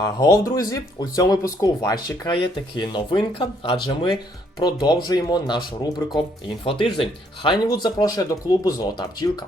Аго, друзі! У цьому випуску вас чекає таки новинка, адже ми продовжуємо нашу рубрику Інфотиждень. Ханівуд запрошує до клубу Золота бджілка.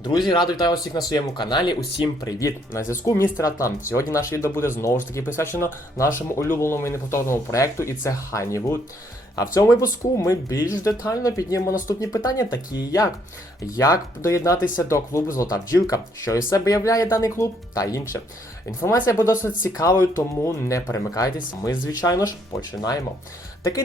Друзі, радий вітаю усіх на своєму каналі. Усім привіт! На зв'язку містер Атлант. Сьогодні наше відео буде знову ж таки присвячено нашому улюбленому і неповторному проекту, і це Хайнівуд. А в цьому випуску ми більш детально піднімемо наступні питання, такі як як доєднатися до клубу Золота бджілка, що із себе являє даний клуб та інше. Інформація буде досить цікавою, тому не перемикайтесь. Ми, звичайно ж, починаємо. Таки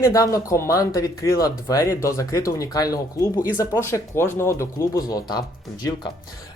недавно команда відкрила двері до закритого унікального клубу і запрошує кожного до клубу Золота бджілка.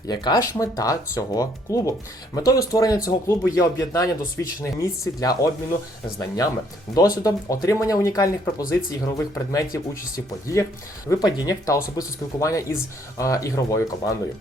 Яка ж мета цього клубу? Метою створення цього клубу є об'єднання досвідчених місць для обміну знаннями, досвідом, отримання унікальних пропозицій ігрових предметів, участі в подіях, випадіннях та особисто спілкування із е, ігровою командою.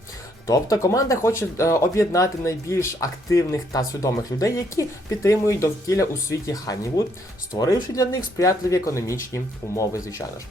Тобто команда хоче е, об'єднати найбільш активних та свідомих людей, які підтримують довкілля у світі Ханівуд, створивши для них сприятливі економічні умови, звичайно ж.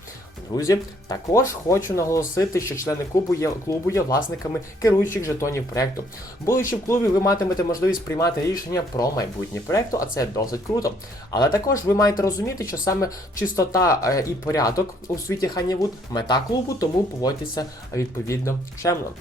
Друзі, також хочу наголосити, що члени клубу є клубу є власниками керуючих жетонів проекту. Будучи в клубі, ви матимете можливість приймати рішення про майбутнє проекту, а це досить круто. Але також ви маєте розуміти, що саме чистота е, і порядок у світі Ханівуд мета клубу, тому поводьтеся відповідно чемно.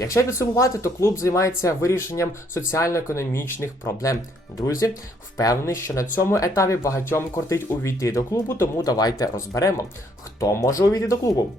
Якщо підсумувати, то клуб займається вирішенням соціально-економічних проблем. Друзі, впевнений, що на цьому етапі багатьом кортить увійти до клубу, тому давайте розберемо, хто може увійти до клубу.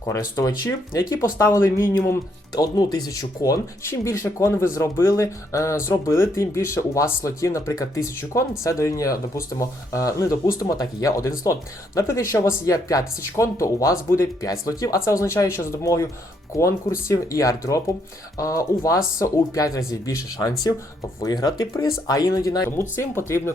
Користувачі, які поставили мінімум одну тисячу кон. Чим більше кон ви зробили, е, зробили, тим більше у вас слотів, наприклад, тисячу кон. Це дорівнює, допустимо, е, не допустимо, так і є один слот. Наприклад, якщо у вас є 5 тисяч кон, то у вас буде 5 слотів, а це означає, що за допомогою конкурсів і ардропу е, у вас у 5 разів більше шансів виграти приз, а іноді навіть тому цим потрібно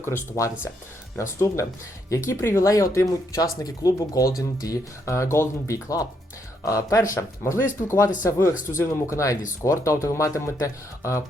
користуватися. Наступне, які привілеї отримують учасники клубу Golden D, е, Golden Bee Club? Перше, можливість спілкуватися в ексклюзивному каналі Discord, тобто ви матимете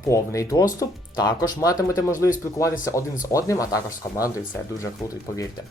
повний доступ. Також матимете можливість спілкуватися один з одним, а також з командою. Це дуже круто, повірте.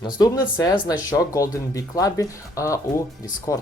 Наступне це значок Golden Bee Club у Discord.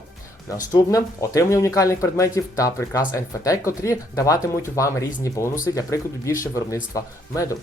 Наступне отримання унікальних предметів та прикрас NFT, котрі даватимуть вам різні бонуси, для прикладу більше виробництва меду.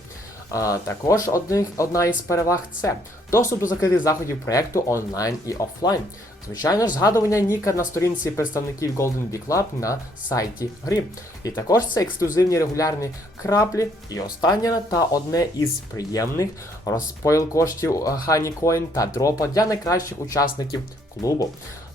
А, також одних, одна із переваг це доступ до закритих заходів проекту онлайн і офлайн. Звичайно ж, згадування Ніка на сторінці представників Golden Bee Club на сайті гри. І також це ексклюзивні регулярні краплі. І останнє та одне із приємних розпойл коштів Honeycoin та дропа для найкращих учасників клубу.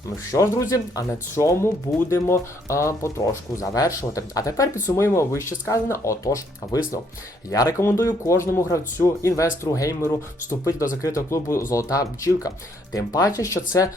Ну що ж, друзі, а на цьому будемо а, потрошку завершувати. А тепер підсумуємо вище сказане. Отож, висновок. Я рекомендую кожному гравцю, інвестору, геймеру вступити до закритого клубу Золота бджілка. Тим паче, що це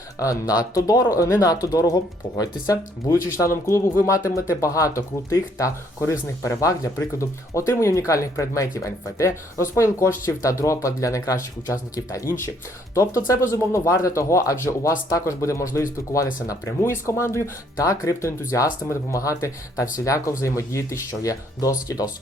надто дорого, не надто дорого. Погодьтеся, будучи членом клубу, ви матимете багато крутих та корисних переваг для прикладу отримання унікальних предметів NFT, розподіл коштів та дропа для найкращих учасників та інші. Тобто це безумовно варте того, адже у вас також буде можливість спілкуватися напряму із командою та криптоентузіастами допомагати та всіляко взаємодіяти, що є досить і досить.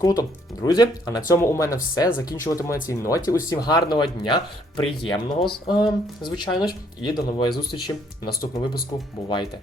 Друзі, а на цьому у мене все. Закінчуватиму на цій ноті. Усім гарного дня, приємного, е, звичайно ж, і до нової зустрічі в наступному випуску. Бувайте!